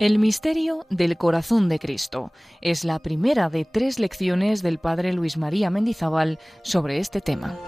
El misterio del corazón de Cristo es la primera de tres lecciones del Padre Luis María Mendizábal sobre este tema.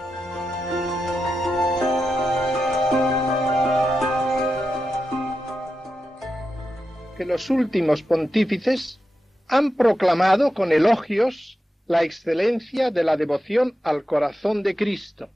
Que los últimos pontífices han proclamado con elogios la excelencia de la devoción al corazón de Cristo.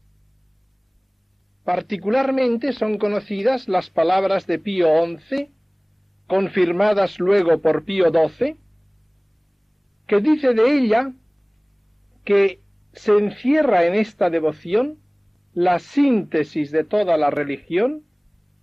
Particularmente son conocidas las palabras de Pío XI confirmadas luego por Pío XII, que dice de ella que se encierra en esta devoción la síntesis de toda la religión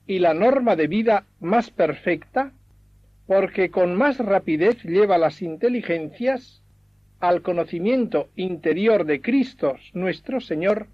y la norma de vida más perfecta, porque con más rapidez lleva las inteligencias al conocimiento interior de Cristo nuestro Señor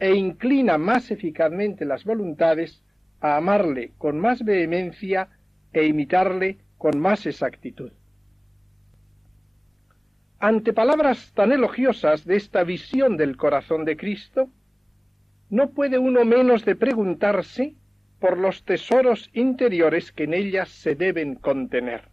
e inclina más eficazmente las voluntades a amarle con más vehemencia e imitarle con más exactitud. Ante palabras tan elogiosas de esta visión del corazón de Cristo, no puede uno menos de preguntarse por los tesoros interiores que en ellas se deben contener.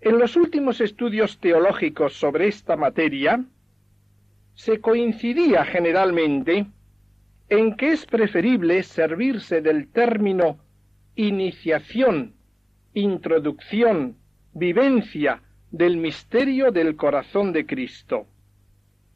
En los últimos estudios teológicos sobre esta materia, se coincidía generalmente en que es preferible servirse del término iniciación, introducción, vivencia del misterio del corazón de Cristo.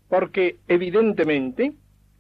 Porque evidentemente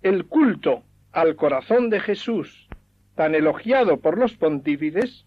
el culto al corazón de Jesús, tan elogiado por los pontífices,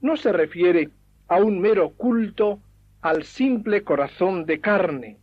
no se refiere a un mero culto al simple corazón de carne.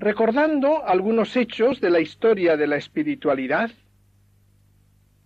Recordando algunos hechos de la historia de la espiritualidad,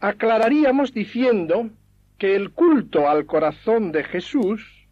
aclararíamos diciendo que el culto al corazón de Jesús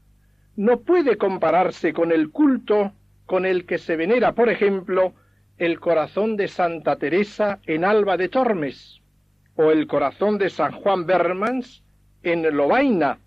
no puede compararse con el culto con el que se venera, por ejemplo, el corazón de Santa Teresa en Alba de Tormes, o el corazón de San Juan Bermans en Lobaina,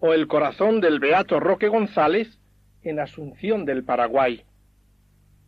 o el corazón del Beato Roque González en Asunción del Paraguay.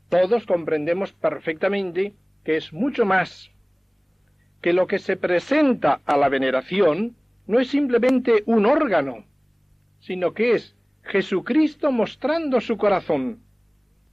Todos comprendemos perfectamente que es mucho más que lo que se presenta a la veneración no es simplemente un órgano, sino que es Jesucristo mostrando su corazón,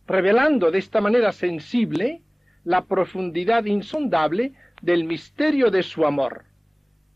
revelando de esta manera sensible la profundidad insondable del misterio de su amor.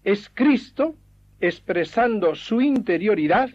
Es Cristo expresando su interioridad,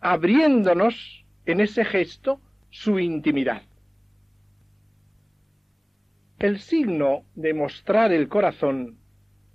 abriéndonos en ese gesto su intimidad. El signo de mostrar el corazón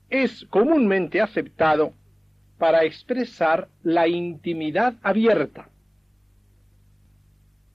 es comúnmente aceptado para expresar la intimidad abierta.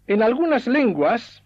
En algunas lenguas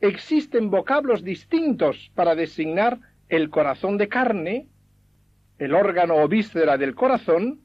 existen vocablos distintos para designar el corazón de carne, el órgano o víscera del corazón,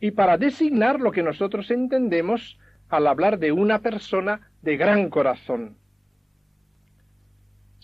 y para designar lo que nosotros entendemos al hablar de una persona de gran corazón.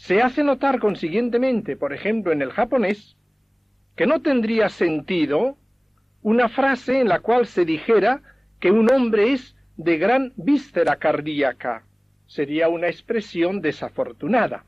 Se hace notar consiguientemente, por ejemplo, en el japonés, que no tendría sentido una frase en la cual se dijera que un hombre es de gran víscera cardíaca. Sería una expresión desafortunada.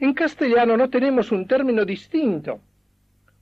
En castellano no tenemos un término distinto,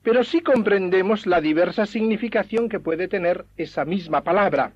pero sí comprendemos la diversa significación que puede tener esa misma palabra.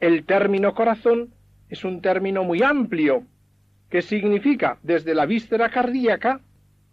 El término corazón es un término muy amplio, que significa desde la víscera cardíaca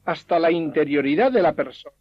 hasta la interioridad de la persona,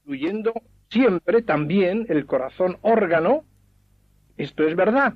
incluyendo siempre también el corazón órgano. Esto es verdad.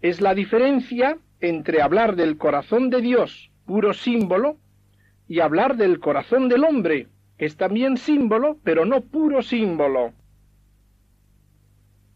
Es la diferencia entre hablar del corazón de Dios, puro símbolo, y hablar del corazón del hombre, que es también símbolo, pero no puro símbolo.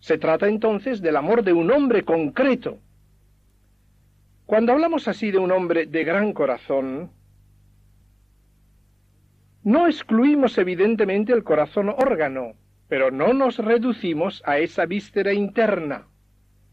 Se trata entonces del amor de un hombre concreto. Cuando hablamos así de un hombre de gran corazón, no excluimos evidentemente el corazón órgano, pero no nos reducimos a esa víscera interna.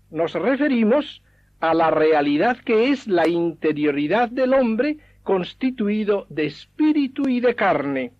Nos referimos a la realidad que es la interioridad del hombre constituido de espíritu y de carne.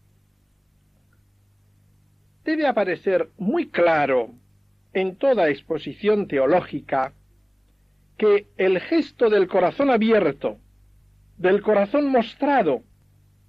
Debe aparecer muy claro en toda exposición teológica que el gesto del corazón abierto del corazón mostrado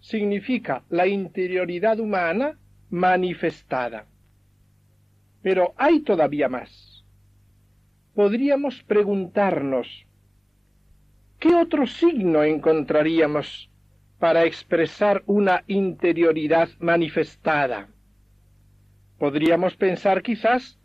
significa la interioridad humana manifestada. Pero hay todavía más. Podríamos preguntarnos, ¿qué otro signo encontraríamos para expresar una interioridad manifestada? Podríamos pensar quizás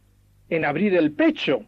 en abrir el pecho.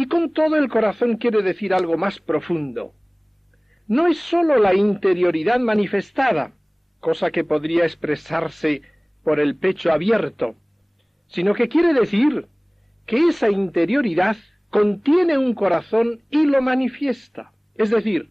Y con todo el corazón quiere decir algo más profundo. No es sólo la interioridad manifestada, cosa que podría expresarse por el pecho abierto, sino que quiere decir que esa interioridad contiene un corazón y lo manifiesta. Es decir,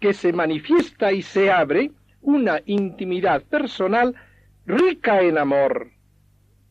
que se manifiesta y se abre una intimidad personal rica en amor,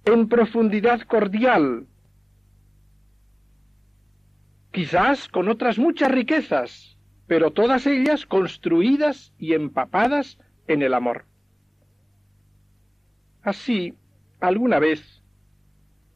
en profundidad cordial, quizás con otras muchas riquezas, pero todas ellas construidas y empapadas en el amor. Así, alguna vez,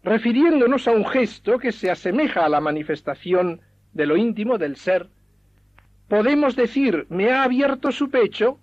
refiriéndonos a un gesto que se asemeja a la manifestación de lo íntimo del ser, podemos decir, me ha abierto su pecho,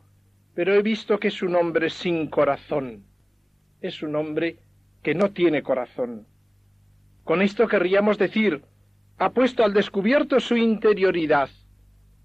pero he visto que es un hombre sin corazón, es un hombre que no tiene corazón. Con esto querríamos decir, ha puesto al descubierto su interioridad,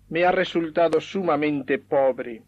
me ha resultado sumamente pobre.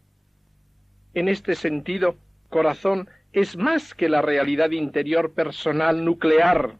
En este sentido, corazón es más que la realidad interior personal nuclear.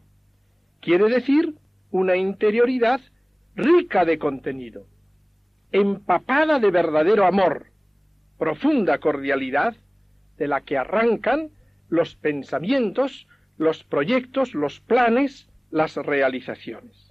Quiere decir una interioridad rica de contenido, empapada de verdadero amor, profunda cordialidad, de la que arrancan los pensamientos, los proyectos, los planes, las realizaciones.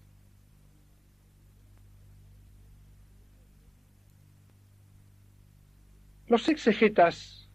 Los exegetas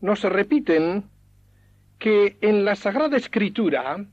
nos repiten que en la Sagrada Escritura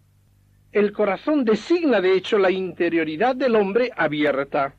el corazón designa de hecho la interioridad del hombre abierta.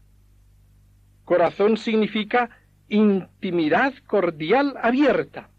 Corazón significa intimidad cordial abierta.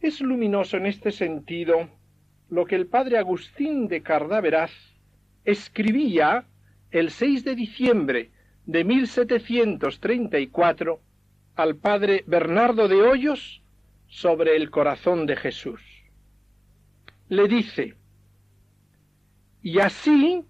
Es luminoso en este sentido lo que el padre Agustín de Cardaveraz escribía el 6 de diciembre de 1734 al padre Bernardo de Hoyos sobre el corazón de Jesús. Le dice, y así,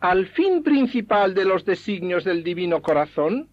al fin principal de los designios del divino corazón,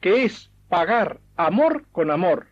que es pagar amor con amor,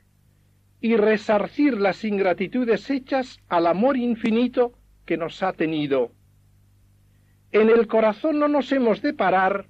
y resarcir las ingratitudes hechas al amor infinito que nos ha tenido. En el corazón no nos hemos de parar,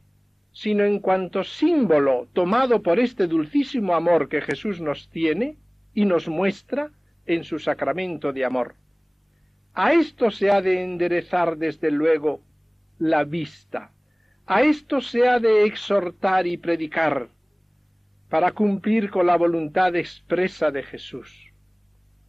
sino en cuanto símbolo tomado por este dulcísimo amor que Jesús nos tiene y nos muestra en su sacramento de amor. A esto se ha de enderezar desde luego la vista, a esto se ha de exhortar y predicar, para cumplir con la voluntad expresa de Jesús.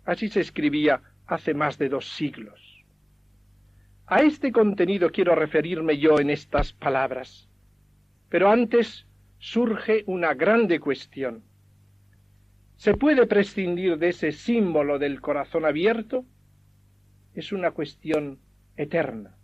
Así se escribía hace más de dos siglos. A este contenido quiero referirme yo en estas palabras. Pero antes surge una grande cuestión. ¿Se puede prescindir de ese símbolo del corazón abierto? Es una cuestión eterna.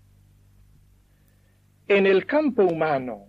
En el campo humano,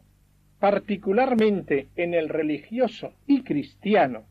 particularmente en el religioso y cristiano,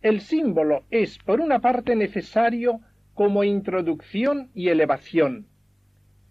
el símbolo es, por una parte, necesario como introducción y elevación,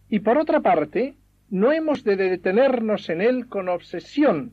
y por otra parte, no hemos de detenernos en él con obsesión,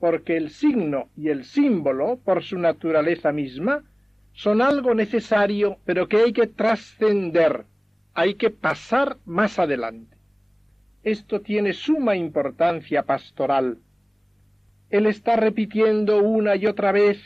porque el signo y el símbolo, por su naturaleza misma, son algo necesario, pero que hay que trascender, hay que pasar más adelante. Esto tiene suma importancia pastoral. Él está repitiendo una y otra vez,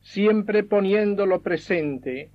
siempre poniéndolo presente.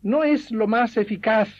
No es lo más eficaz,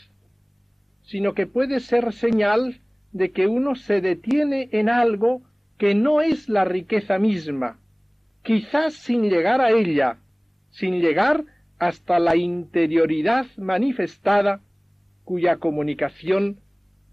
sino que puede ser señal de que uno se detiene en algo que no es la riqueza misma, quizás sin llegar a ella, sin llegar hasta la interioridad manifestada cuya comunicación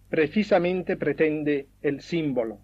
precisamente pretende el símbolo.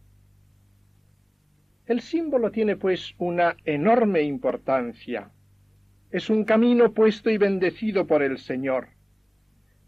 El símbolo tiene pues una enorme importancia. Es un camino puesto y bendecido por el Señor,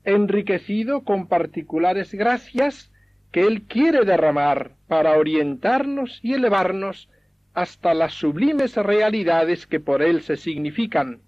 enriquecido con particulares gracias que Él quiere derramar para orientarnos y elevarnos hasta las sublimes realidades que por él se significan.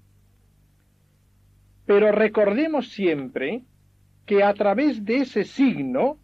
Pero recordemos siempre que a través de ese signo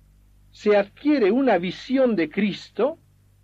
se adquiere una visión de Cristo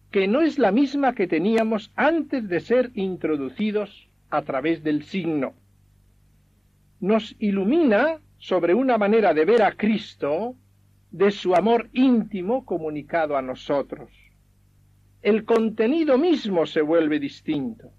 que no es la misma que teníamos antes de ser introducidos a través del signo. Nos ilumina sobre una manera de ver a Cristo de su amor íntimo comunicado a nosotros. El contenido mismo se vuelve distinto.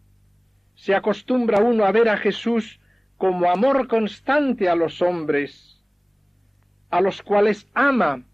Se acostumbra uno a ver a Jesús como amor constante a los hombres, a los cuales ama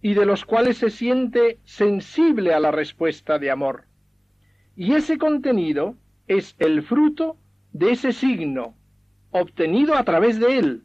y de los cuales se siente sensible a la respuesta de amor. Y ese contenido es el fruto de ese signo, obtenido a través de él,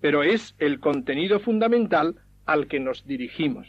pero es el contenido fundamental al que nos dirigimos.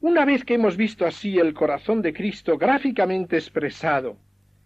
Una vez que hemos visto así el corazón de Cristo gráficamente expresado,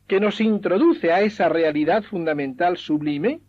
que nos introduce a esa realidad fundamental sublime,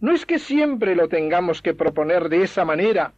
no es que siempre lo tengamos que proponer de esa manera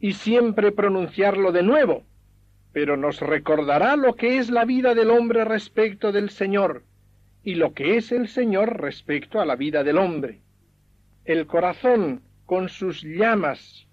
y siempre pronunciarlo de nuevo, pero nos recordará lo que es la vida del hombre respecto del Señor y lo que es el Señor respecto a la vida del hombre. El corazón, con sus llamas,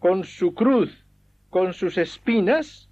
con su cruz, con sus espinas,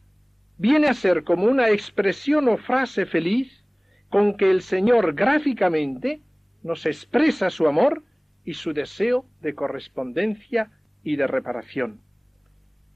viene a ser como una expresión o frase feliz con que el Señor gráficamente nos expresa su amor y su deseo de correspondencia y de reparación.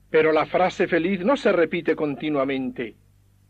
Pero la frase feliz no se repite continuamente,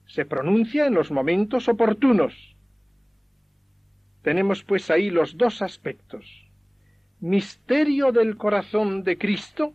se pronuncia en los momentos oportunos. Tenemos pues ahí los dos aspectos. Misterio del corazón de Cristo,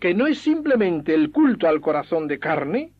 que no es simplemente el culto al corazón de carne,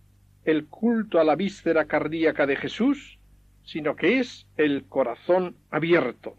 el culto a la víscera cardíaca de Jesús, sino que es el corazón abierto.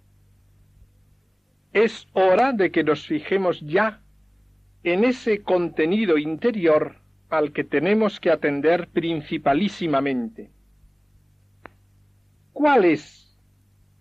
Es hora de que nos fijemos ya en ese contenido interior al que tenemos que atender principalísimamente. ¿Cuál es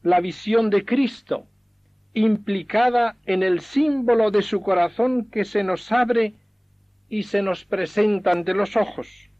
la visión de Cristo implicada en el símbolo de su corazón que se nos abre y se nos presenta ante los ojos?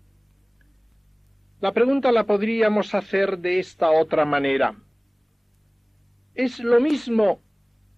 La pregunta la podríamos hacer de esta otra manera. ¿Es lo mismo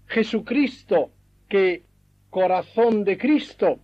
Jesucristo que corazón de Cristo.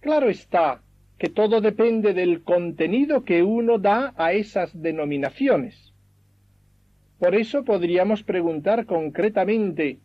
Claro está que todo depende del contenido que uno da a esas denominaciones. Por eso podríamos preguntar concretamente,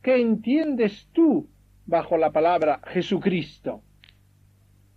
¿qué entiendes tú bajo la palabra Jesucristo?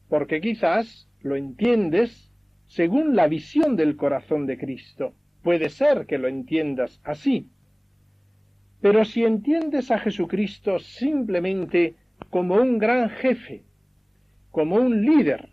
Porque quizás lo entiendes según la visión del corazón de Cristo. Puede ser que lo entiendas así. Pero si entiendes a Jesucristo simplemente como un gran jefe, como un líder,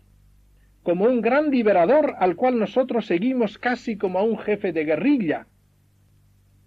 como un gran liberador al cual nosotros seguimos casi como a un jefe de guerrilla,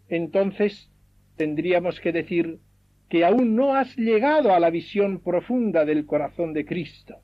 entonces tendríamos que decir que aún no has llegado a la visión profunda del corazón de Cristo,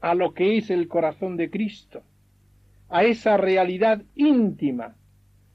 a lo que es el corazón de Cristo, a esa realidad íntima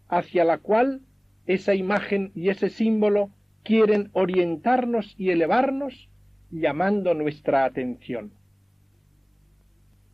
hacia la cual esa imagen y ese símbolo quieren orientarnos y elevarnos llamando nuestra atención.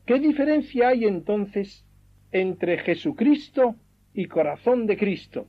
¿Qué diferencia hay entonces entre Jesucristo y corazón de Cristo?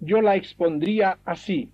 Yo la expondría así.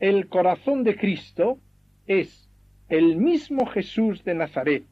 El corazón de Cristo es el mismo Jesús de Nazaret,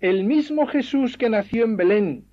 el mismo Jesús que nació en Belén,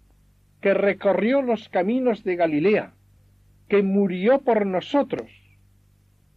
que recorrió los caminos de Galilea, que murió por nosotros,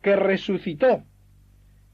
que resucitó,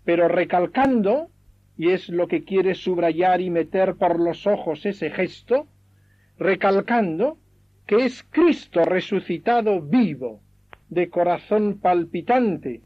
pero recalcando, y es lo que quiere subrayar y meter por los ojos ese gesto, recalcando que es Cristo resucitado vivo, de corazón palpitante,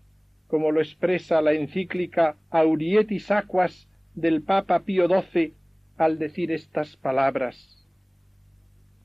como lo expresa la encíclica Aurietis Aquas del Papa Pío XII al decir estas palabras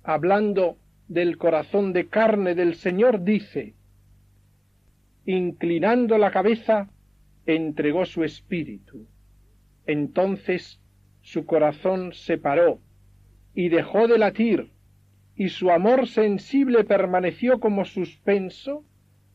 hablando del corazón de carne del Señor, dice, inclinando la cabeza, entregó su espíritu. Entonces su corazón se paró y dejó de latir, y su amor sensible permaneció como suspenso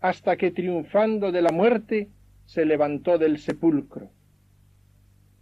hasta que triunfando de la muerte se levantó del sepulcro.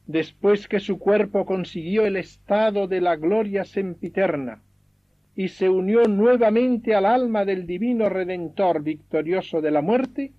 después que su cuerpo consiguió el estado de la gloria sempiterna y se unió nuevamente al alma del divino Redentor victorioso de la muerte,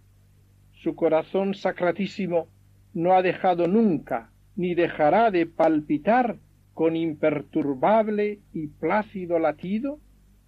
su corazón sacratísimo no ha dejado nunca ni dejará de palpitar con imperturbable y plácido latido,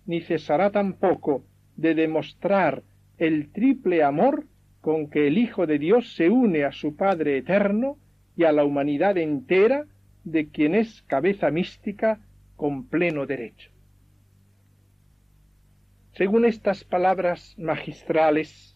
ni cesará tampoco de demostrar el triple amor con que el Hijo de Dios se une a su Padre eterno y a la humanidad entera de quien es cabeza mística con pleno derecho. Según estas palabras magistrales,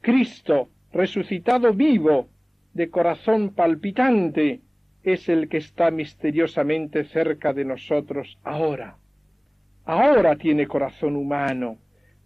Cristo, resucitado vivo, de corazón palpitante, es el que está misteriosamente cerca de nosotros ahora. Ahora tiene corazón humano,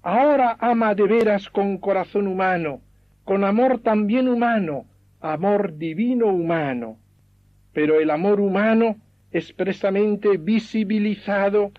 ahora ama de veras con corazón humano, con amor también humano, amor divino humano, pero el amor humano expresamente visibilizado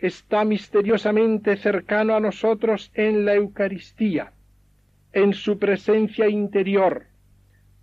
está misteriosamente cercano a nosotros en la Eucaristía, en su presencia interior.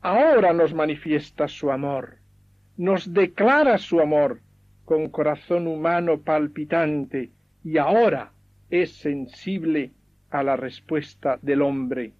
Ahora nos manifiesta su amor, nos declara su amor con corazón humano palpitante y ahora es sensible a la respuesta del hombre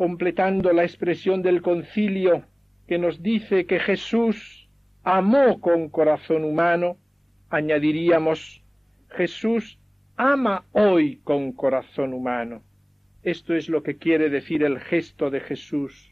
completando la expresión del concilio que nos dice que Jesús amó con corazón humano, añadiríamos, Jesús ama hoy con corazón humano. Esto es lo que quiere decir el gesto de Jesús.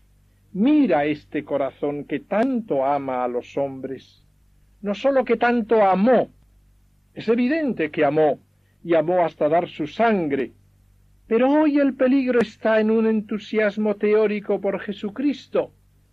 Mira este corazón que tanto ama a los hombres. No sólo que tanto amó, es evidente que amó, y amó hasta dar su sangre, pero hoy el peligro está en un entusiasmo teórico por Jesucristo,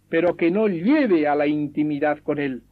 pero que no lleve a la intimidad con Él.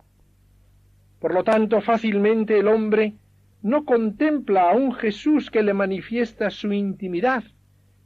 Por lo tanto, fácilmente el hombre no contempla a un Jesús que le manifiesta su intimidad,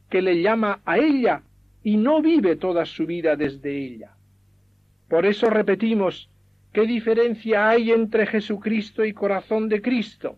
que le llama a ella y no vive toda su vida desde ella. Por eso repetimos, ¿qué diferencia hay entre Jesucristo y corazón de Cristo?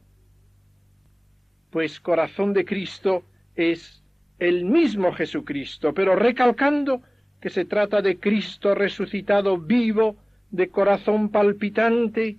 Pues corazón de Cristo es el mismo Jesucristo, pero recalcando que se trata de Cristo resucitado vivo, de corazón palpitante,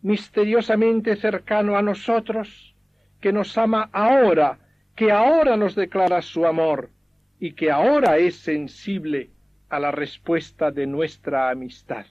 misteriosamente cercano a nosotros, que nos ama ahora, que ahora nos declara su amor y que ahora es sensible a la respuesta de nuestra amistad.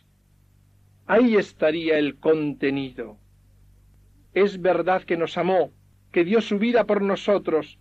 Ahí estaría el contenido. Es verdad que nos amó, que dio su vida por nosotros,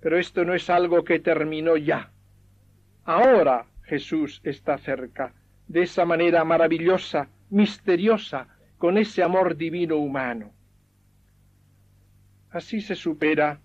pero esto no es algo que terminó ya. Ahora Jesús está cerca, de esa manera maravillosa, misteriosa, con ese amor divino humano. Así se supera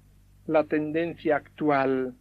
la tendencia actual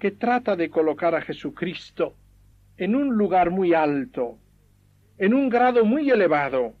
que trata de colocar a Jesucristo en un lugar muy alto, en un grado muy elevado,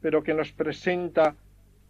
pero que nos presenta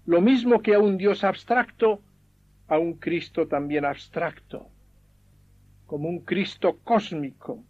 lo mismo que a un Dios abstracto, a un Cristo también abstracto, como un Cristo cósmico,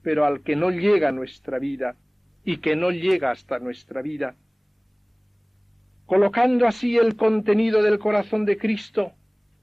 pero al que no llega nuestra vida y que no llega hasta nuestra vida. Colocando así el contenido del corazón de Cristo,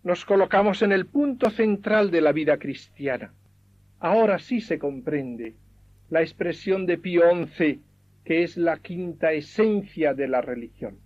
nos colocamos en el punto central de la vida cristiana. Ahora sí se comprende la expresión de Pío XI, que es la quinta esencia de la religión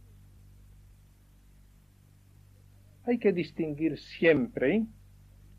hay que distinguir siempre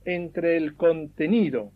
entre el contenido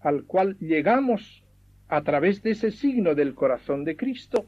al cual llegamos a través de ese signo del corazón de Cristo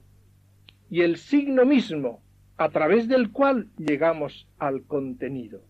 y el signo mismo a través del cual llegamos al contenido.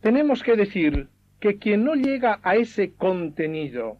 Tenemos que decir que quien no llega a ese contenido,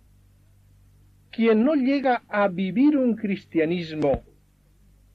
quien no llega a vivir un cristianismo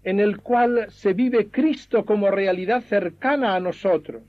en el cual se vive Cristo como realidad cercana a nosotros,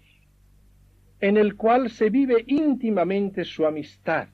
en el cual se vive íntimamente su amistad,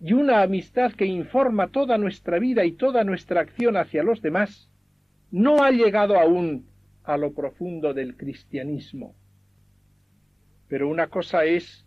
y una amistad que informa toda nuestra vida y toda nuestra acción hacia los demás, no ha llegado aún a lo profundo del cristianismo. Pero una cosa es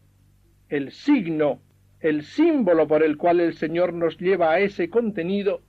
el signo, el símbolo por el cual el Señor nos lleva a ese contenido,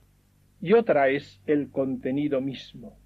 y otra es el contenido mismo.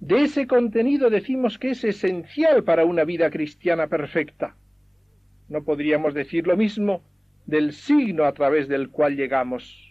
De ese contenido decimos que es esencial para una vida cristiana perfecta. No podríamos decir lo mismo del signo a través del cual llegamos.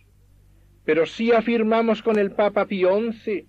pero sí afirmamos con el Papa Pío XI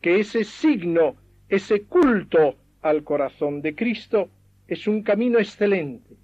que ese signo, ese culto al corazón de Cristo es un camino excelente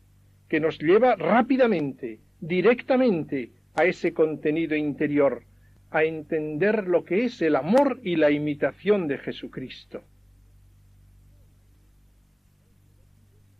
que nos lleva rápidamente, directamente a ese contenido interior, a entender lo que es el amor y la imitación de Jesucristo.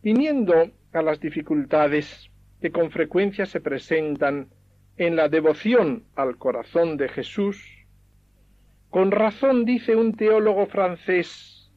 Viniendo a las dificultades que con frecuencia se presentan en la devoción al corazón de Jesús, con razón dice un teólogo francés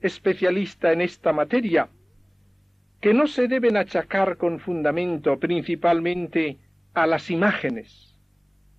especialista en esta materia, que no se deben achacar con fundamento principalmente a las imágenes,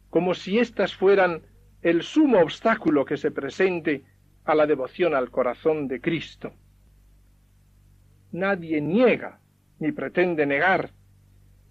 como si éstas fueran el sumo obstáculo que se presente a la devoción al corazón de Cristo. Nadie niega ni pretende negar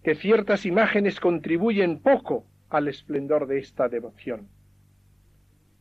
que ciertas imágenes contribuyen poco al esplendor de esta devoción.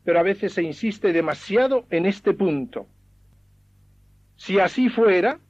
Pero a veces se insiste demasiado en este punto. Si así fuera,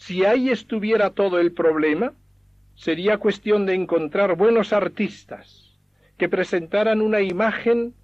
si ahí estuviera todo el problema, sería cuestión de encontrar buenos artistas que presentaran una imagen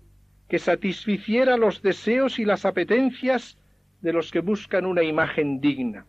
que satisficiera los deseos y las apetencias de los que buscan una imagen digna.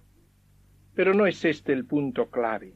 Pero no es este el punto clave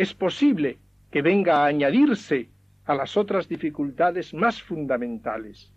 es posible que venga a añadirse a las otras dificultades más fundamentales.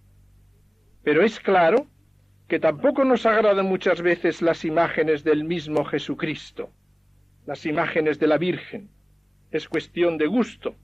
Pero es claro que tampoco nos agradan muchas veces las imágenes del mismo Jesucristo, las imágenes de la Virgen. Es cuestión de gusto,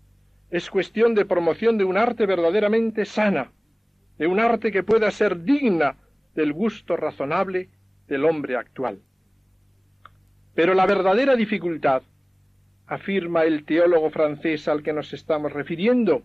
es cuestión de promoción de un arte verdaderamente sana, de un arte que pueda ser digna del gusto razonable del hombre actual. Pero la verdadera dificultad afirma el teólogo francés al que nos estamos refiriendo.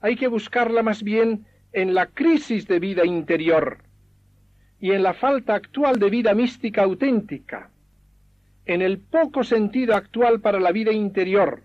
Hay que buscarla más bien en la crisis de vida interior y en la falta actual de vida mística auténtica, en el poco sentido actual para la vida interior.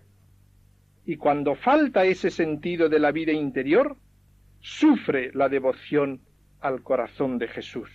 Y cuando falta ese sentido de la vida interior, sufre la devoción al corazón de Jesús.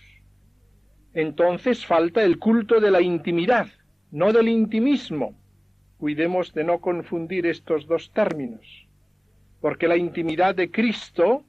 Entonces falta el culto de la intimidad, no del intimismo, Cuidemos de no confundir estos dos términos, porque la intimidad de Cristo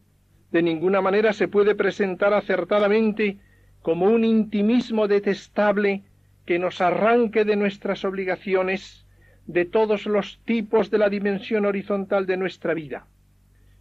de ninguna manera se puede presentar acertadamente como un intimismo detestable que nos arranque de nuestras obligaciones de todos los tipos de la dimensión horizontal de nuestra vida,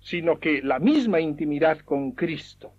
sino que la misma intimidad con Cristo,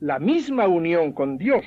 la misma unión con Dios,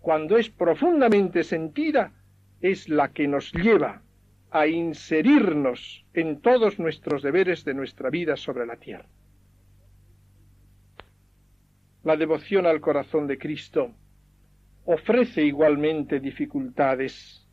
cuando es profundamente sentida, es la que nos lleva a inserirnos en todos nuestros deberes de nuestra vida sobre la tierra. La devoción al corazón de Cristo ofrece igualmente dificultades,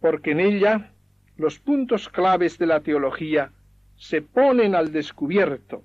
porque en ella los puntos claves de la teología se ponen al descubierto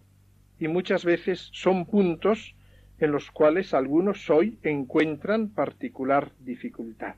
y muchas veces son puntos en los cuales algunos hoy encuentran particular dificultad.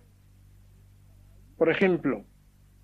Por ejemplo,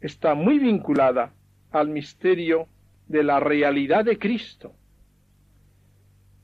está muy vinculada al misterio de la realidad de Cristo,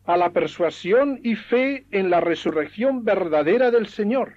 a la persuasión y fe en la resurrección verdadera del Señor,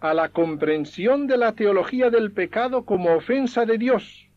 a la comprensión de la teología del pecado como ofensa de Dios,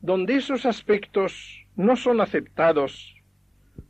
donde esos aspectos no son aceptados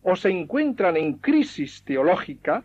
o se encuentran en crisis teológica,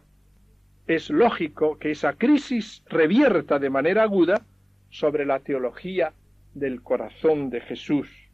es lógico que esa crisis revierta de manera aguda sobre la teología del corazón de Jesús.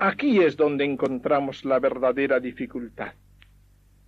Aquí es donde encontramos la verdadera dificultad,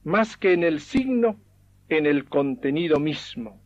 más que en el signo, en el contenido mismo.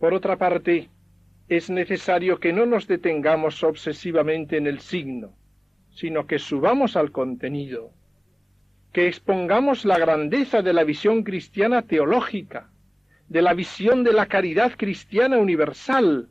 Por otra parte, es necesario que no nos detengamos obsesivamente en el signo, sino que subamos al contenido, que expongamos la grandeza de la visión cristiana teológica, de la visión de la caridad cristiana universal,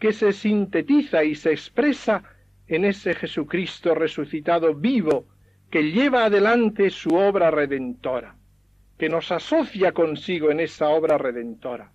que se sintetiza y se expresa en ese Jesucristo resucitado vivo que lleva adelante su obra redentora, que nos asocia consigo en esa obra redentora,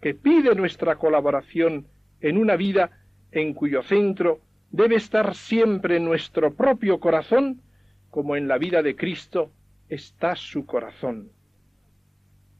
que pide nuestra colaboración en una vida en cuyo centro debe estar siempre nuestro propio corazón, como en la vida de Cristo está su corazón.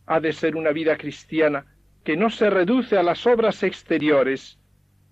Ha de ser una vida cristiana que no se reduce a las obras exteriores,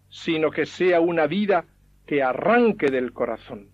sino que sea una vida que arranque del corazón,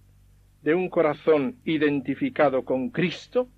de un corazón identificado con Cristo,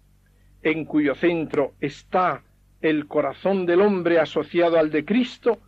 en cuyo centro está el corazón del hombre asociado al de Cristo,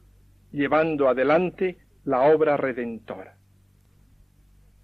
llevando adelante la obra redentora.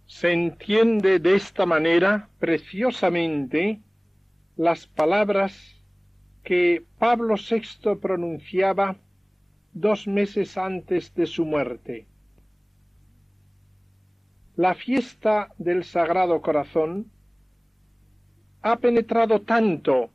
Se entiende de esta manera preciosamente las palabras que Pablo VI pronunciaba dos meses antes de su muerte. La fiesta del Sagrado Corazón ha penetrado tanto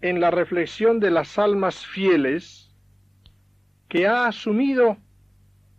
en la reflexión de las almas fieles que ha asumido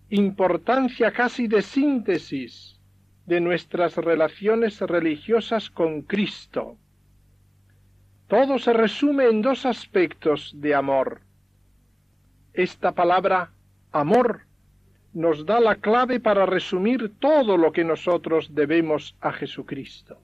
importancia casi de síntesis de nuestras relaciones religiosas con Cristo. Todo se resume en dos aspectos de amor. Esta palabra amor nos da la clave para resumir todo lo que nosotros debemos a Jesucristo.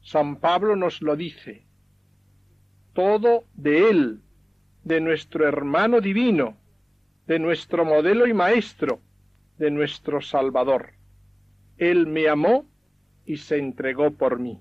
San Pablo nos lo dice, todo de Él, de nuestro hermano divino, de nuestro modelo y maestro, de nuestro Salvador. Él me amó y se entregó por mí.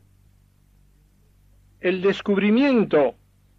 El descubrimiento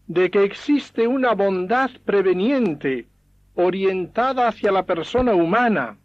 de que existe una bondad preveniente orientada hacia la persona humana,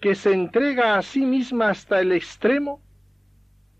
que se entrega a sí misma hasta el extremo,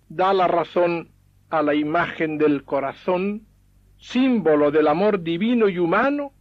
da la razón a la imagen del corazón, símbolo del amor divino y humano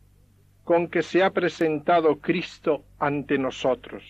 con que se ha presentado Cristo ante nosotros.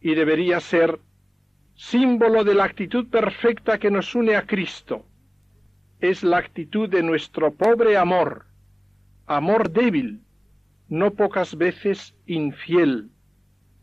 Y debería ser símbolo de la actitud perfecta que nos une a Cristo. Es la actitud de nuestro pobre amor, amor débil, no pocas veces infiel,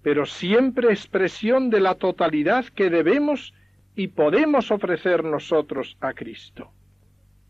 pero siempre expresión de la totalidad que debemos y podemos ofrecer nosotros a Cristo.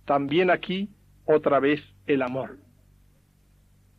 También aquí otra vez el amor.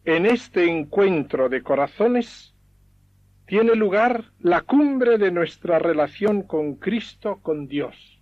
En este encuentro de corazones tiene lugar la cumbre de nuestra relación con Cristo, con Dios.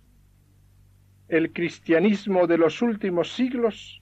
El cristianismo de los últimos siglos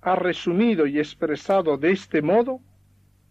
ha resumido y expresado de este modo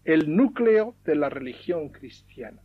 el núcleo de la religión cristiana.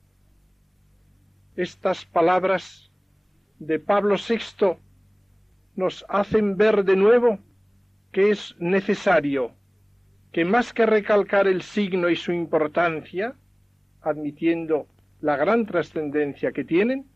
Estas palabras de Pablo VI nos hacen ver de nuevo que es necesario que más que recalcar el signo y su importancia, admitiendo la gran trascendencia que tienen,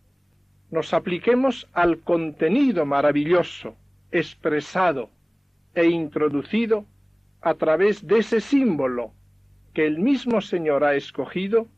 nos apliquemos al contenido maravilloso, expresado e introducido a través de ese símbolo que el mismo Señor ha escogido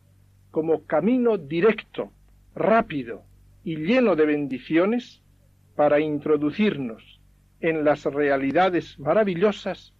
como camino directo, rápido y lleno de bendiciones para introducirnos en las realidades maravillosas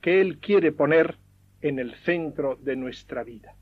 que Él quiere poner en el centro de nuestra vida.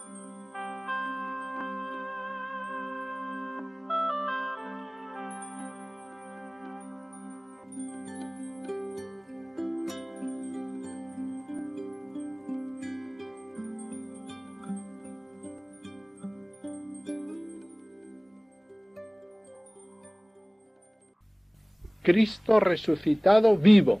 Cristo resucitado vivo.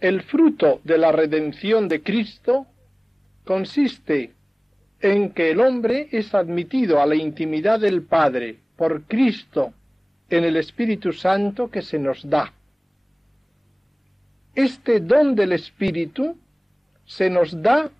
El fruto de la redención de Cristo consiste en que el hombre es admitido a la intimidad del Padre por Cristo en el Espíritu Santo que se nos da. Este don del Espíritu se nos da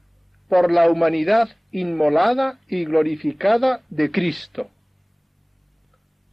por la humanidad inmolada y glorificada de Cristo.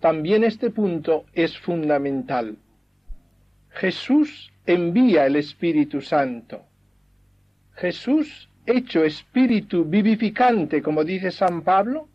También este punto es fundamental. Jesús envía el Espíritu Santo. Jesús hecho espíritu vivificante, como dice San Pablo,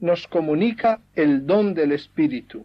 nos comunica el don del Espíritu.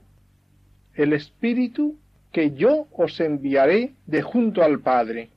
El Espíritu que yo os enviaré de junto al Padre.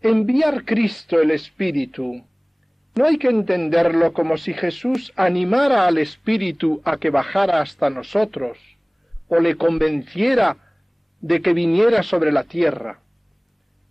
Enviar Cristo el Espíritu. No hay que entenderlo como si Jesús animara al Espíritu a que bajara hasta nosotros, o le convenciera de que viniera sobre la tierra.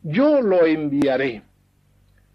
Yo lo enviaré.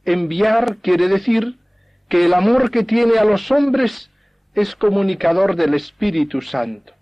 Enviar quiere decir que el amor que tiene a los hombres es comunicador del Espíritu Santo.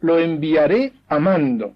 Lo enviaré amando.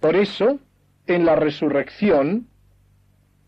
Por eso, en la resurrección,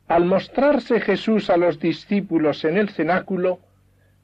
al mostrarse Jesús a los discípulos en el cenáculo,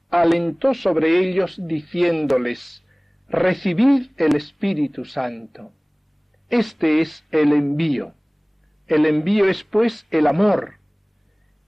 alentó sobre ellos diciéndoles, Recibid el Espíritu Santo. Este es el envío. El envío es pues el amor,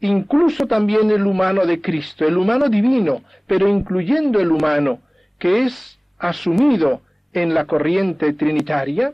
incluso también el humano de Cristo, el humano divino, pero incluyendo el humano, que es asumido en la corriente trinitaria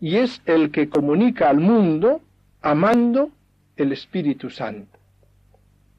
y es el que comunica al mundo amando el Espíritu Santo.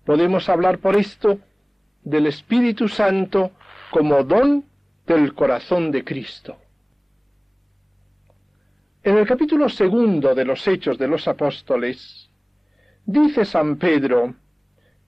Podemos hablar por esto del Espíritu Santo como don del corazón de Cristo. En el capítulo segundo de los Hechos de los Apóstoles, dice San Pedro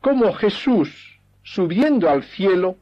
cómo Jesús, subiendo al cielo,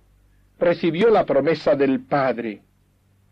recibió la promesa del Padre.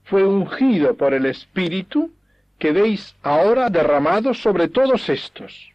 Fue ungido por el Espíritu que veis ahora derramado sobre todos estos.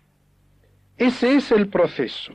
Ese es el proceso.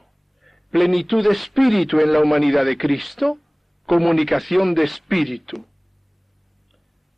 Plenitud de espíritu en la humanidad de Cristo, comunicación de espíritu.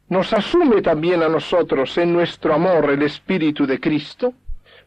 Nos asume también a nosotros en nuestro amor el espíritu de Cristo,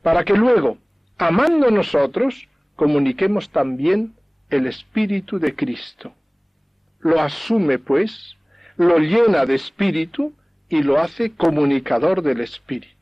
para que luego, amando nosotros, comuniquemos también el espíritu de Cristo. Lo asume, pues, lo llena de espíritu y lo hace comunicador del espíritu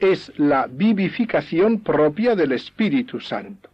es la vivificación propia del Espíritu Santo.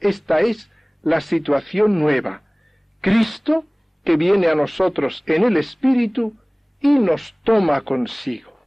Esta es la situación nueva. Cristo que viene a nosotros en el Espíritu y nos toma consigo.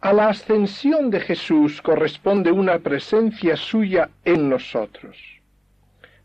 A la ascensión de Jesús corresponde una presencia suya en nosotros.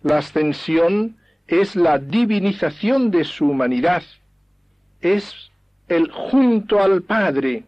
La ascensión es la divinización de su humanidad, es el junto al Padre,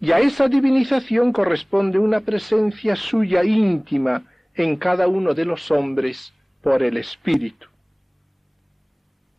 y a esa divinización corresponde una presencia suya íntima en cada uno de los hombres por el Espíritu.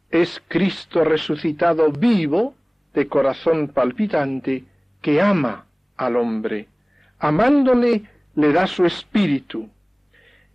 Es Cristo resucitado vivo, de corazón palpitante, que ama al hombre. Amándole le da su espíritu.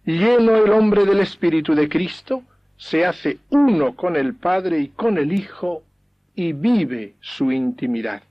Lleno el hombre del espíritu de Cristo, se hace uno con el Padre y con el Hijo y vive su intimidad.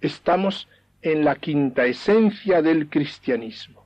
Estamos en la quinta esencia del cristianismo.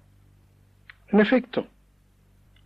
En efecto,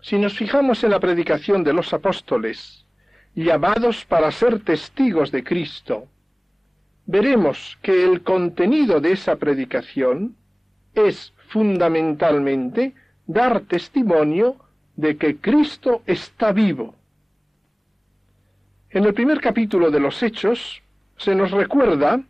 si nos fijamos en la predicación de los apóstoles, llamados para ser testigos de Cristo, veremos que el contenido de esa predicación es fundamentalmente dar testimonio de que Cristo está vivo. En el primer capítulo de los Hechos se nos recuerda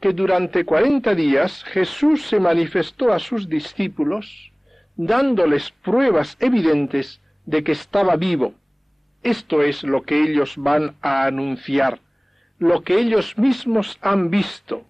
que durante cuarenta días Jesús se manifestó a sus discípulos, dándoles pruebas evidentes de que estaba vivo. Esto es lo que ellos van a anunciar, lo que ellos mismos han visto,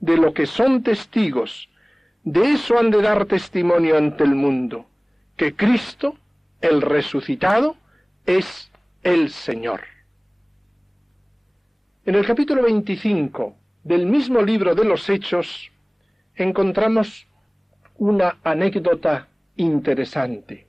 de lo que son testigos. De eso han de dar testimonio ante el mundo, que Cristo, el resucitado, es el Señor. En el capítulo 25 del mismo libro de los Hechos encontramos una anécdota interesante.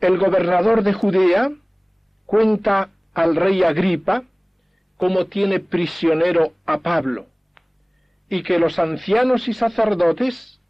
El gobernador de Judea cuenta al rey Agripa cómo tiene prisionero a Pablo y que los ancianos y sacerdotes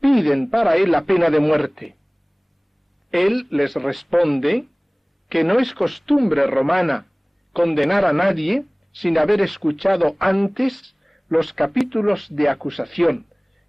piden para él la pena de muerte. Él les responde que no es costumbre romana condenar a nadie sin haber escuchado antes los capítulos de acusación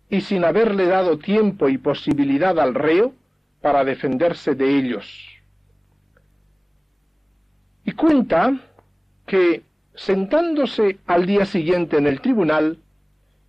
y sin haberle dado tiempo y posibilidad al reo para defenderse de ellos. Y cuenta que, sentándose al día siguiente en el tribunal,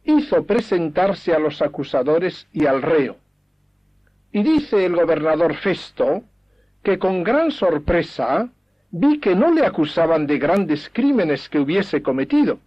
hizo presentarse a los acusadores y al reo, Y dice el gobernador Festo que con gran sorpresa vi que no le acusaban de grandes crímenes que hubiese cometido,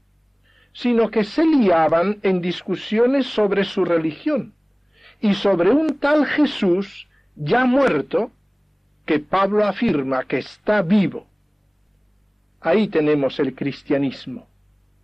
sino que se liaban en discusiones sobre su religión y sobre un tal Jesús ya muerto que Pablo afirma que está vivo. Ahí tenemos el cristianismo.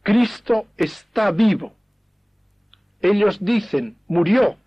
Cristo está vivo. Ellos dicen, murió.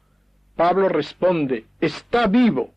Pablo responde, está vivo.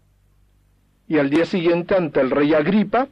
Y al día siguiente, ante el rey Agripa,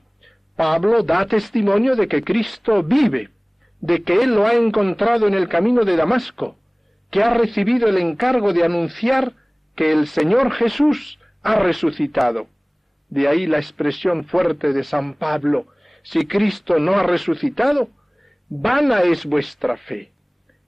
Pablo da testimonio de que Cristo vive, de que él lo ha encontrado en el camino de Damasco, que ha recibido el encargo de anunciar que el Señor Jesús ha resucitado. De ahí la expresión fuerte de San Pablo, si Cristo no ha resucitado, vana es vuestra fe,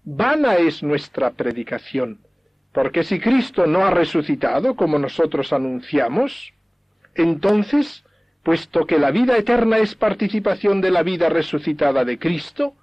vana es nuestra predicación, porque si Cristo no ha resucitado, como nosotros anunciamos, entonces, puesto que la vida eterna es participación de la vida resucitada de Cristo,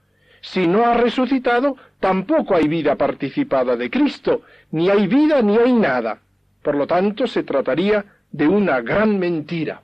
si no ha resucitado, tampoco hay vida participada de Cristo, ni hay vida ni hay nada. Por lo tanto, se trataría de una gran mentira.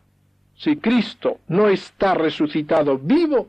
Si Cristo no está resucitado vivo,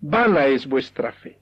vana es vuestra fe.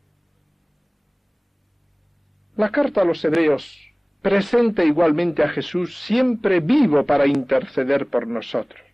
La carta a los hebreos presenta igualmente a Jesús siempre vivo para interceder por nosotros.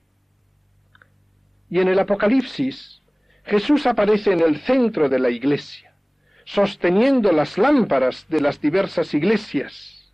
Y en el Apocalipsis, Jesús aparece en el centro de la iglesia, sosteniendo las lámparas de las diversas iglesias,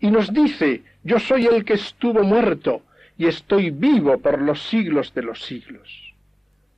y nos dice, yo soy el que estuvo muerto, y estoy vivo por los siglos de los siglos.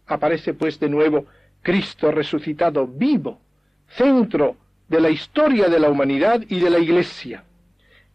Aparece pues de nuevo Cristo resucitado vivo, centro de la historia de la humanidad y de la Iglesia.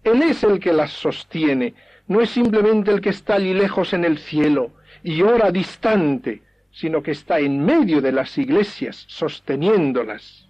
Él es el que las sostiene, no es simplemente el que está allí lejos en el cielo y ora distante, sino que está en medio de las iglesias, sosteniéndolas.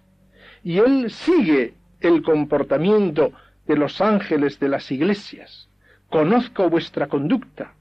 Y Él sigue el comportamiento de los ángeles de las iglesias conozco vuestra conducta,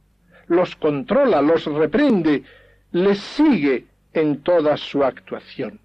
los controla, los reprende, les sigue en toda su actuación.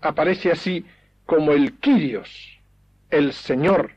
Aparece así como el Kyrios, el Señor.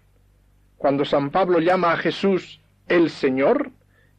Cuando San Pablo llama a Jesús el Señor,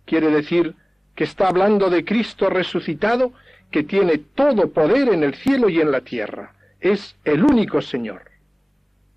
quiere decir que está hablando de Cristo resucitado, que tiene todo poder en el cielo y en la tierra. Es el único Señor.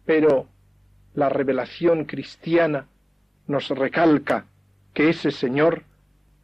Pero la revelación cristiana nos recalca que ese Señor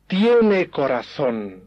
tiene corazón.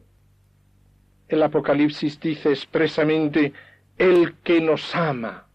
El Apocalipsis dice expresamente el que nos ama.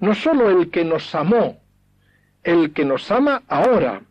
No sólo el que nos amó, el que nos ama ahora.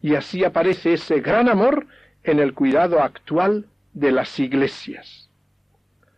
Y así aparece ese gran amor en el cuidado actual de las iglesias.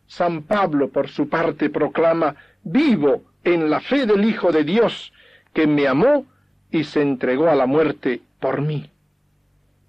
San Pablo, por su parte, proclama, vivo en la fe del Hijo de Dios, que me amó y se entregó a la muerte por mí.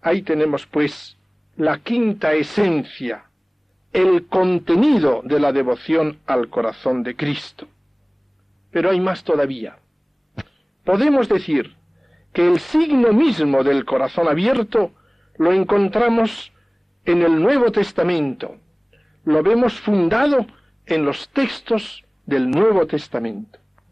Ahí tenemos pues la quinta esencia, el contenido de la devoción al corazón de Cristo. Pero hay más todavía. Podemos decir que el signo mismo del corazón abierto lo encontramos en el Nuevo Testamento. Lo vemos fundado en los textos del Nuevo Testamento.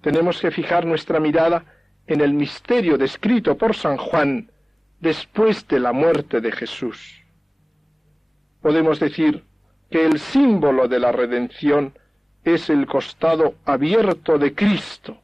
Tenemos que fijar nuestra mirada en el misterio descrito por San Juan después de la muerte de Jesús. Podemos decir que el símbolo de la redención es el costado abierto de Cristo.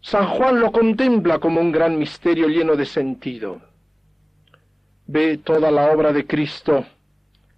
San Juan lo contempla como un gran misterio lleno de sentido. Ve toda la obra de Cristo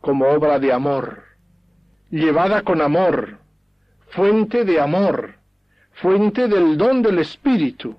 como obra de amor, llevada con amor, fuente de amor, fuente del don del Espíritu,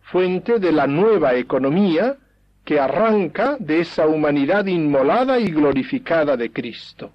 fuente de la nueva economía que arranca de esa humanidad inmolada y glorificada de Cristo.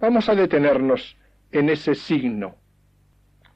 Vamos a detenernos en ese signo.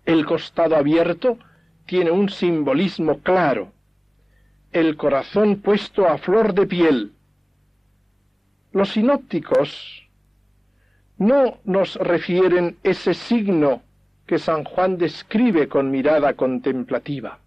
El costado abierto tiene un simbolismo claro, el corazón puesto a flor de piel. Los sinópticos no nos refieren ese signo que San Juan describe con mirada contemplativa.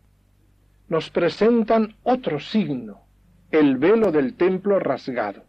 Nos presentan otro signo, el velo del templo rasgado.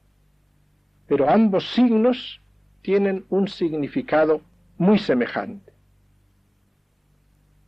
Pero ambos signos tienen un significado muy semejante.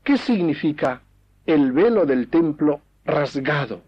¿Qué significa el velo del templo rasgado?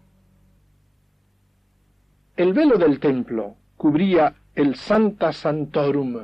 El velo del templo cubría el Santa Santorum,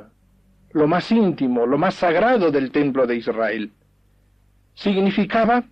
lo más íntimo, lo más sagrado del templo de Israel. Significaba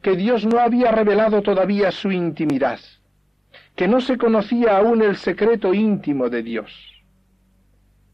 que Dios no había revelado todavía su intimidad, que no se conocía aún el secreto íntimo de Dios.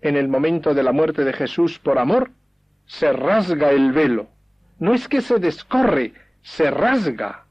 En el momento de la muerte de Jesús por amor, se rasga el velo. No es que se descorre, se rasga.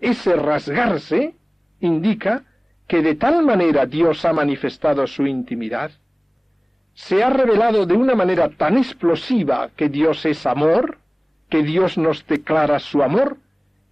Ese rasgarse indica que de tal manera Dios ha manifestado su intimidad, se ha revelado de una manera tan explosiva que Dios es amor, que Dios nos declara su amor,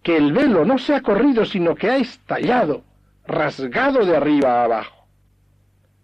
que el velo no se ha corrido, sino que ha estallado, rasgado de arriba a abajo.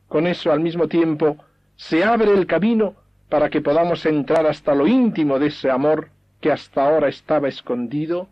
Con eso al mismo tiempo se abre el camino para que podamos entrar hasta lo íntimo de ese amor que hasta ahora estaba escondido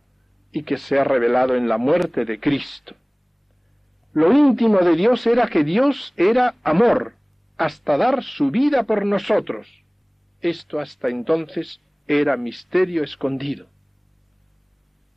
y que se ha revelado en la muerte de Cristo. Lo íntimo de Dios era que Dios era amor, hasta dar su vida por nosotros. Esto hasta entonces era misterio escondido.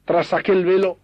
Tras aquel velo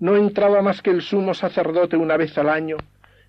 no entraba más que el sumo sacerdote una vez al año,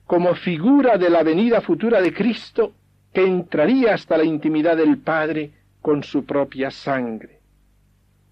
como figura de la venida futura de Cristo, que entraría hasta la intimidad del Padre con su propia sangre.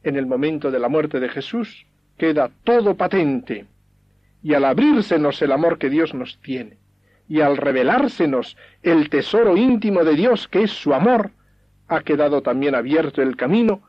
En el momento de la muerte de Jesús queda todo patente, y al abrírsenos el amor que Dios nos tiene, y al revelársenos el tesoro íntimo de Dios que es su amor, ha quedado también abierto el camino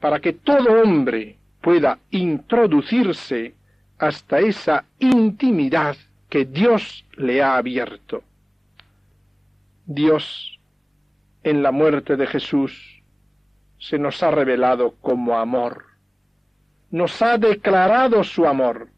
para que todo hombre pueda introducirse hasta esa intimidad que Dios le ha abierto. Dios, en la muerte de Jesús, se nos ha revelado como amor, nos ha declarado su amor,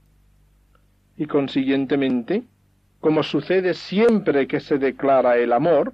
y consiguientemente, como sucede siempre que se declara el amor,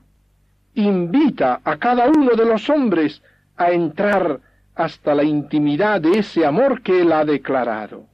invita a cada uno de los hombres a entrar hasta la intimidad de ese amor que él ha declarado.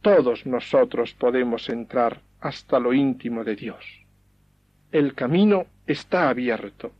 Todos nosotros podemos entrar hasta lo íntimo de Dios. El camino está abierto.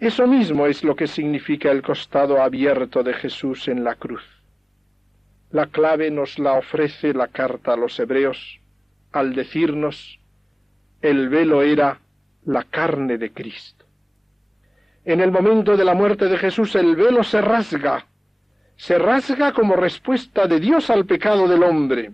Eso mismo es lo que significa el costado abierto de Jesús en la cruz. La clave nos la ofrece la carta a los hebreos al decirnos el velo era la carne de Cristo. En el momento de la muerte de Jesús el velo se rasga, se rasga como respuesta de Dios al pecado del hombre.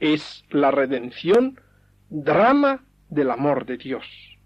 Es la redención, drama del amor de Dios.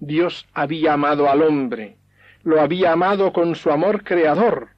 Dios había amado al hombre, lo había amado con su amor creador,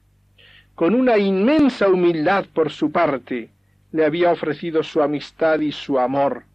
con una inmensa humildad por su parte, le había ofrecido su amistad y su amor,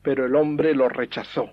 pero el hombre lo rechazó,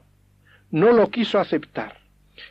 no lo quiso aceptar.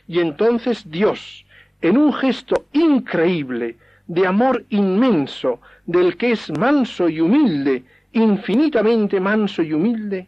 Y entonces Dios, en un gesto increíble, de amor inmenso, del que es manso y humilde, infinitamente manso y humilde,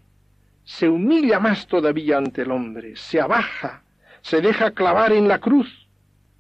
se humilla más todavía ante el hombre, se abaja, se deja clavar en la cruz,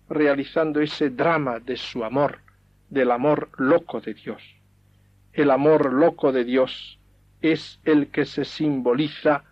realizando ese drama de su amor del amor loco de Dios. El amor loco de Dios es el que se simboliza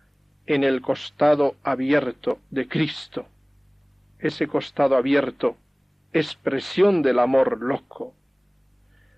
en el costado abierto de Cristo. Ese costado abierto, expresión del amor loco,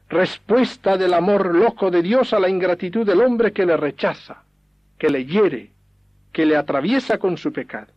respuesta del amor loco de Dios a la ingratitud del hombre que le rechaza, que le hiere, que le atraviesa con su pecado.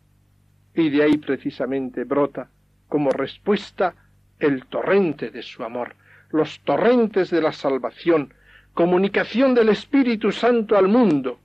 Y de ahí precisamente brota como respuesta el torrente de su amor, los torrentes de la salvación, comunicación del Espíritu Santo al mundo.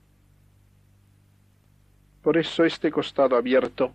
Por eso este costado abierto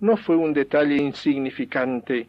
no fue un detalle insignificante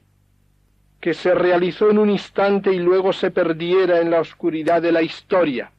que se realizó en un instante y luego se perdiera en la oscuridad de la historia.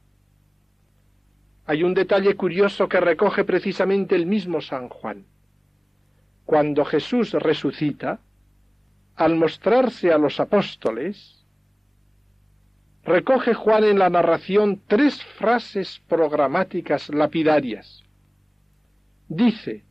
Hay un detalle curioso que recoge precisamente el mismo San Juan. Cuando Jesús resucita, al mostrarse a los apóstoles, recoge Juan en la narración tres frases programáticas lapidarias. Dice,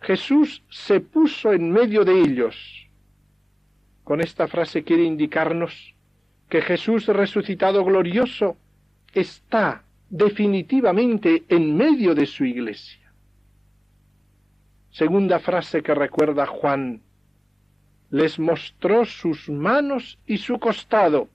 Jesús se puso en medio de ellos. Con esta frase quiere indicarnos que Jesús resucitado glorioso está definitivamente en medio de su iglesia. Segunda frase que recuerda Juan, les mostró sus manos y su costado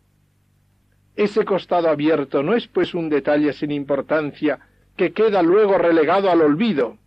ese costado abierto no es pues un detalle sin importancia que queda luego relegado al olvido.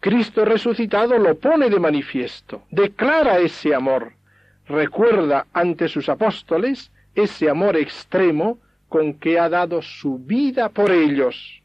Cristo resucitado lo pone de manifiesto, declara ese amor, recuerda ante sus apóstoles ese amor extremo con que ha dado su vida por ellos.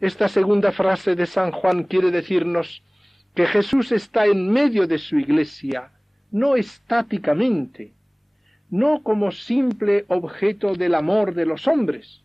Esta segunda frase de San Juan quiere decirnos que Jesús está en medio de su iglesia, no estáticamente, no como simple objeto del amor de los hombres,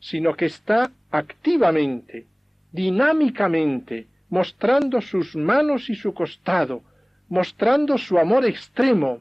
sino que está activamente, dinámicamente, mostrando sus manos y su costado, mostrando su amor extremo,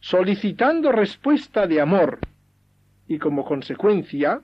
solicitando respuesta de amor, y como consecuencia,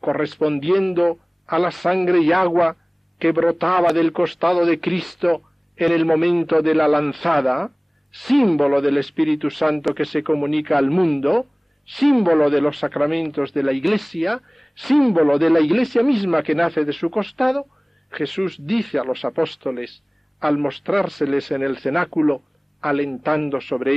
correspondiendo a la sangre y agua que brotaba del costado de Cristo en el momento de la lanzada, símbolo del Espíritu Santo que se comunica al mundo, símbolo de los sacramentos de la Iglesia, símbolo de la Iglesia misma que nace de su costado, Jesús dice a los apóstoles, al mostrárseles en el cenáculo, alentando sobre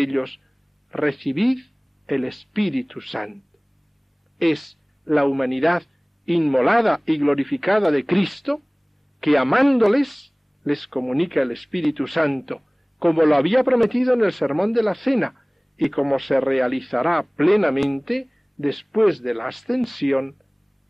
ellos, recibid el Espíritu Santo. Es la humanidad inmolada y glorificada de Cristo, que amándoles les comunica el Espíritu Santo, como lo había prometido en el Sermón de la Cena, y como se realizará plenamente después de la ascensión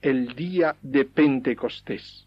el día de Pentecostés.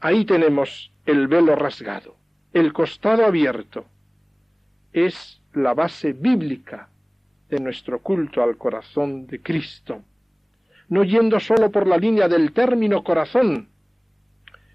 Ahí tenemos el velo rasgado, el costado abierto. Es la base bíblica de nuestro culto al corazón de Cristo, no yendo sólo por la línea del término corazón,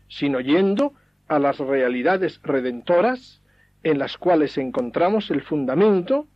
sino yendo a las realidades redentoras en las cuales encontramos el fundamento,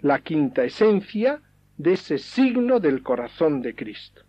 la quinta esencia de ese signo del corazón de Cristo.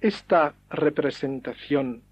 Esta representación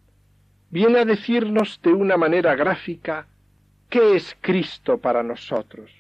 viene a decirnos de una manera gráfica qué es Cristo para nosotros,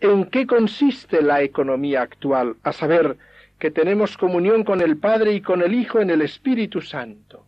en qué consiste la economía actual, a saber, que tenemos comunión con el Padre y con el Hijo en el Espíritu Santo,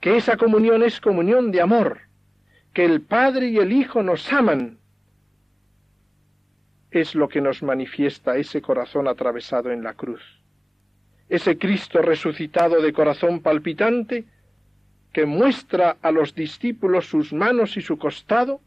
que esa comunión es comunión de amor, que el Padre y el Hijo nos aman, es lo que nos manifiesta ese corazón atravesado en la cruz ese Cristo resucitado de corazón palpitante, que muestra a los discípulos sus manos y su costado,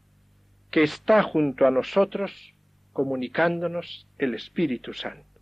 que está junto a nosotros comunicándonos el Espíritu Santo.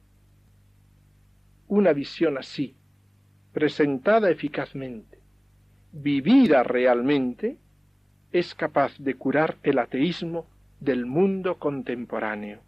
Una visión así, presentada eficazmente, vivida realmente, es capaz de curar el ateísmo del mundo contemporáneo.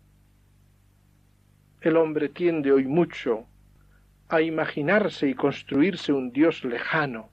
El hombre tiende hoy mucho a imaginarse y construirse un Dios lejano,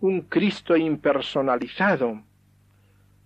un Cristo impersonalizado,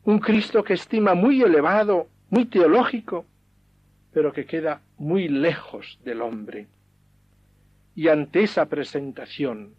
un Cristo que estima muy elevado, muy teológico, pero que queda muy lejos del hombre. Y ante esa presentación,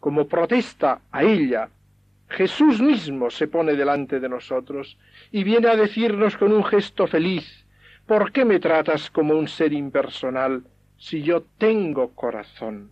como protesta a ella, Jesús mismo se pone delante de nosotros y viene a decirnos con un gesto feliz, ¿por qué me tratas como un ser impersonal si yo tengo corazón.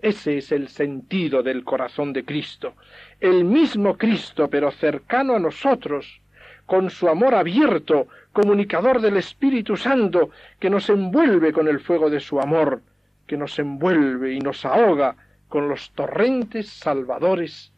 Ese es el sentido del corazón de Cristo. El mismo Cristo, pero cercano a nosotros, con su amor abierto, comunicador del Espíritu Santo, que nos envuelve con el fuego de su amor, que nos envuelve y nos ahoga con los torrentes salvadores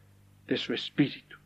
de su Espíritu.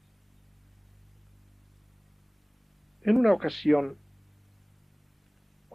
En una ocasión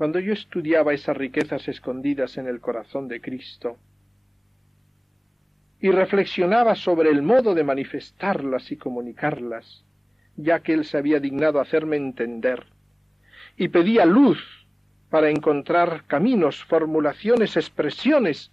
cuando yo estudiaba esas riquezas escondidas en el corazón de Cristo y reflexionaba sobre el modo de manifestarlas y comunicarlas, ya que Él se había dignado hacerme entender, y pedía luz para encontrar caminos, formulaciones, expresiones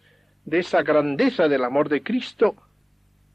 de esa grandeza del amor de Cristo,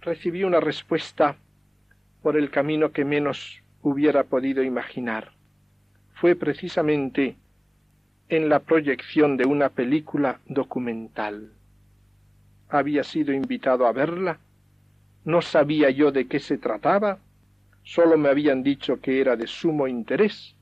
recibí una respuesta por el camino que menos hubiera podido imaginar. Fue precisamente en la proyección de una película documental. Había sido invitado a verla, no sabía yo de qué se trataba, solo me habían dicho que era de sumo interés.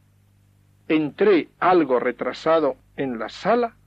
Entré algo retrasado en la sala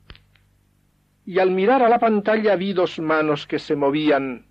y al mirar a la pantalla vi dos manos que se movían.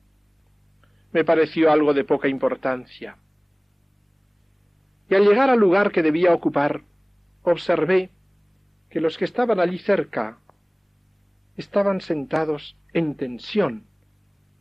Me pareció algo de poca importancia. Y al llegar al lugar que debía ocupar, observé que los que estaban allí cerca estaban sentados en tensión,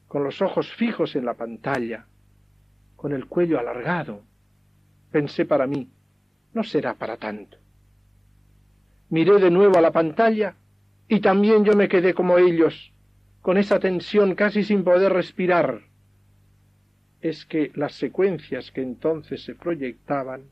con los ojos fijos en la pantalla, con el cuello alargado. Pensé para mí, no será para tanto. Miré de nuevo a la pantalla y también yo me quedé como ellos, con esa tensión casi sin poder respirar. Es que las secuencias que entonces se proyectaban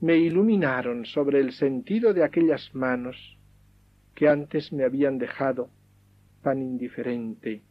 me iluminaron sobre el sentido de aquellas manos que antes me habían dejado tan indiferente.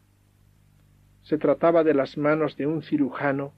Se trataba de las manos de un cirujano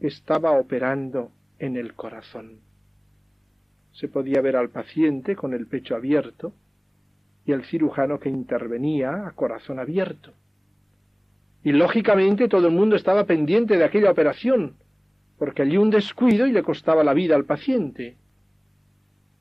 que estaba operando en el corazón. Se podía ver al paciente con el pecho abierto y el cirujano que intervenía a corazón abierto. Y lógicamente todo el mundo estaba pendiente de aquella operación, porque allí un descuido y le costaba la vida al paciente.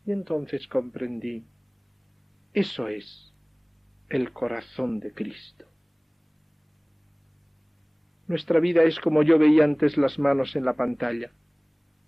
Y entonces comprendí, eso es el corazón de Cristo. Nuestra vida es como yo veía antes las manos en la pantalla,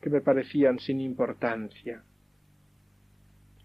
que me parecían sin importancia.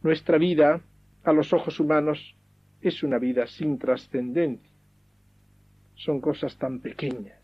Nuestra vida, a los ojos humanos, es una vida sin trascendencia. Son cosas tan pequeñas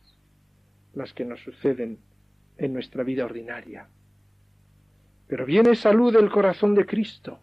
las que nos suceden en nuestra vida ordinaria. Pero viene salud del corazón de Cristo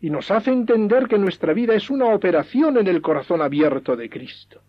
y nos hace entender que nuestra vida es una operación en el corazón abierto de Cristo.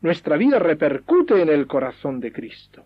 Nuestra vida repercute en el corazón de Cristo.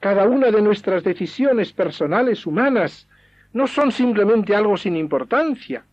Cada una de nuestras decisiones personales humanas no son simplemente algo sin importancia.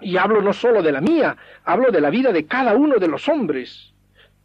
Y hablo no solo de la mía, hablo de la vida de cada uno de los hombres.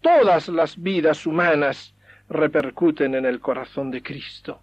Todas las vidas humanas repercuten en el corazón de Cristo.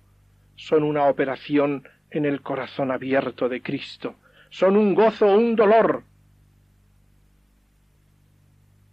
Son una operación en el corazón abierto de Cristo. Son un gozo o un dolor.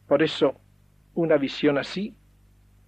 Por eso, una visión así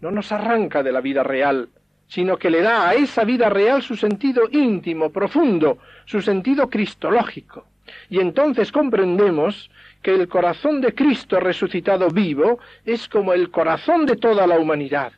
no nos arranca de la vida real, sino que le da a esa vida real su sentido íntimo, profundo, su sentido cristológico. Y entonces comprendemos que el corazón de Cristo resucitado vivo es como el corazón de toda la humanidad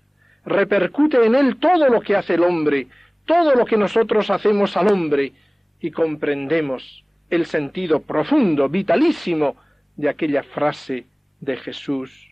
repercute en él todo lo que hace el hombre, todo lo que nosotros hacemos al hombre, y comprendemos el sentido profundo, vitalísimo de aquella frase de Jesús.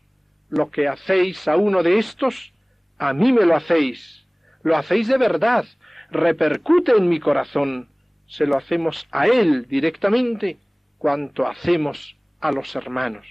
Lo que hacéis a uno de estos, a mí me lo hacéis. Lo hacéis de verdad, repercute en mi corazón. Se lo hacemos a Él directamente cuanto hacemos a los hermanos.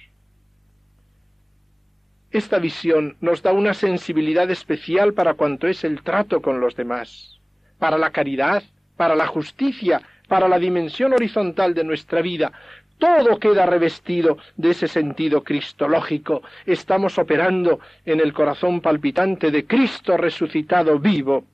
Esta visión nos da una sensibilidad especial para cuanto es el trato con los demás, para la caridad, para la justicia, para la dimensión horizontal de nuestra vida. Todo queda revestido de ese sentido cristológico. Estamos operando en el corazón palpitante de Cristo resucitado vivo.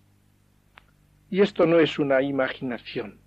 Y esto no es una imaginación.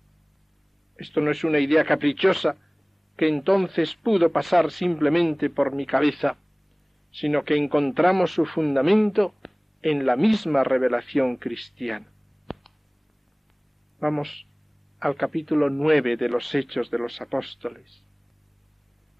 Esto no es una idea caprichosa que entonces pudo pasar simplemente por mi cabeza sino que encontramos su fundamento en la misma revelación cristiana. Vamos al capítulo nueve de los Hechos de los Apóstoles.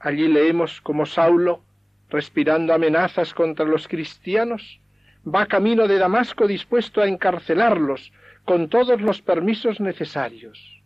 Allí leemos cómo Saulo, respirando amenazas contra los cristianos, va camino de Damasco dispuesto a encarcelarlos con todos los permisos necesarios.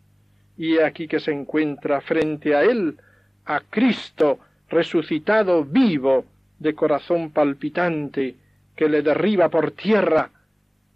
Y aquí que se encuentra frente a él a Cristo resucitado vivo de corazón palpitante que le derriba por tierra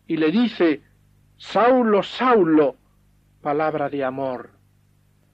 y le dice, Saulo, Saulo, palabra de amor,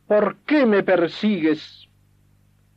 ¿por qué me persigues?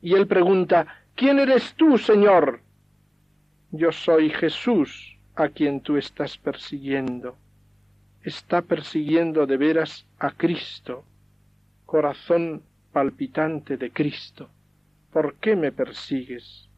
Y él pregunta, ¿quién eres tú, Señor? Yo soy Jesús a quien tú estás persiguiendo. Está persiguiendo de veras a Cristo, corazón palpitante de Cristo. ¿Por qué me persigues?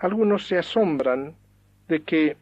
algunos se asombran de que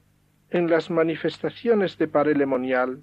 en las manifestaciones de parelemonial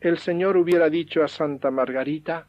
el Señor hubiera dicho a Santa Margarita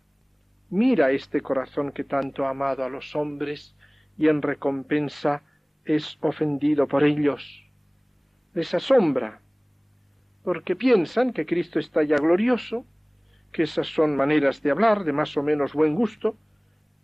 Mira este corazón que tanto ha amado a los hombres y en recompensa es ofendido por ellos. Les asombra, porque piensan que Cristo está ya glorioso, que esas son maneras de hablar de más o menos buen gusto,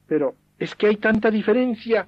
pero es que hay tanta diferencia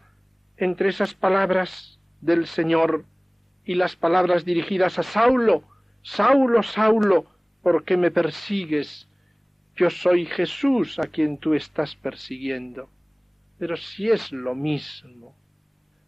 entre esas palabras del Señor y las palabras dirigidas a Saulo, Saulo, Saulo, ¿por qué me persigues? Yo soy Jesús a quien tú estás persiguiendo. pero si es lo mismo,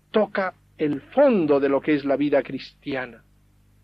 toca el fondo de lo que es la vida cristiana,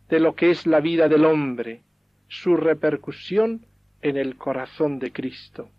de lo que es la vida del hombre, su repercusión en el corazón de Cristo.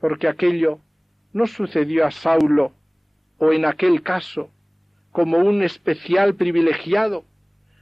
Porque aquello no sucedió a Saulo o en aquel caso como un especial privilegiado,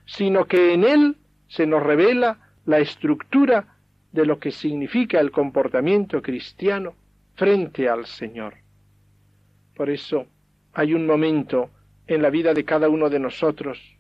sino que en él se nos revela la estructura de lo que significa el comportamiento cristiano frente al Señor. Por eso hay un momento en la vida de cada uno de nosotros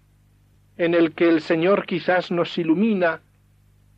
en el que el Señor quizás nos ilumina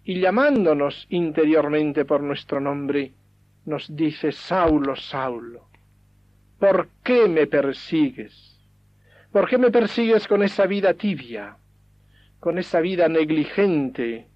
y llamándonos interiormente por nuestro nombre, nos dice, Saulo, Saulo, ¿por qué me persigues? ¿Por qué me persigues con esa vida tibia, con esa vida negligente,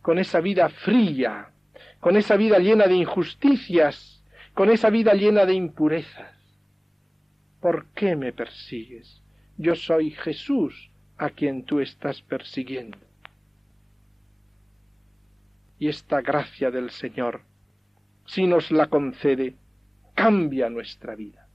con esa vida fría, con esa vida llena de injusticias, con esa vida llena de impurezas? ¿Por qué me persigues? Yo soy Jesús a quien tú estás persiguiendo. Y esta gracia del Señor, si nos la concede, cambia nuestra vida.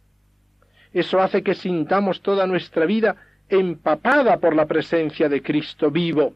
Eso hace que sintamos toda nuestra vida empapada por la presencia de Cristo vivo.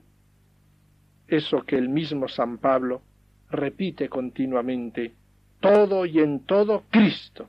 Eso que el mismo San Pablo repite continuamente, todo y en todo Cristo.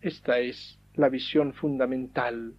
Esta es la visión fundamental,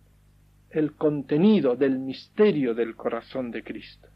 el contenido del misterio del corazón de Cristo.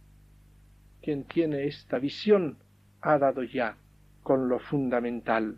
Quien tiene esta visión ha dado ya con lo fundamental.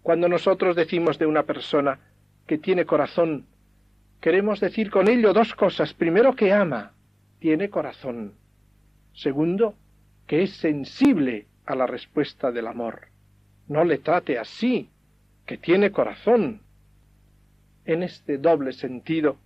Cuando nosotros decimos de una persona que tiene corazón, queremos decir con ello dos cosas. Primero, que ama, tiene corazón. Segundo, que es sensible a la respuesta del amor. No le trate así, que tiene corazón. En este doble sentido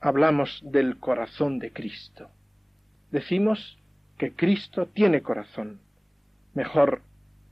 hablamos del corazón de Cristo. Decimos que Cristo tiene corazón. Mejor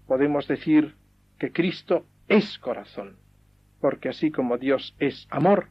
podemos decir que Cristo es corazón, porque así como Dios es amor,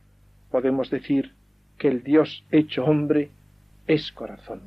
podemos decir que el Dios hecho hombre es corazón.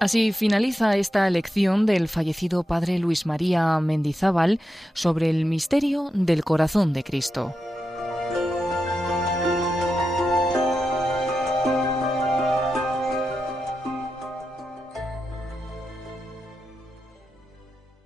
Así finaliza esta lección del fallecido padre Luis María Mendizábal sobre el misterio del corazón de Cristo.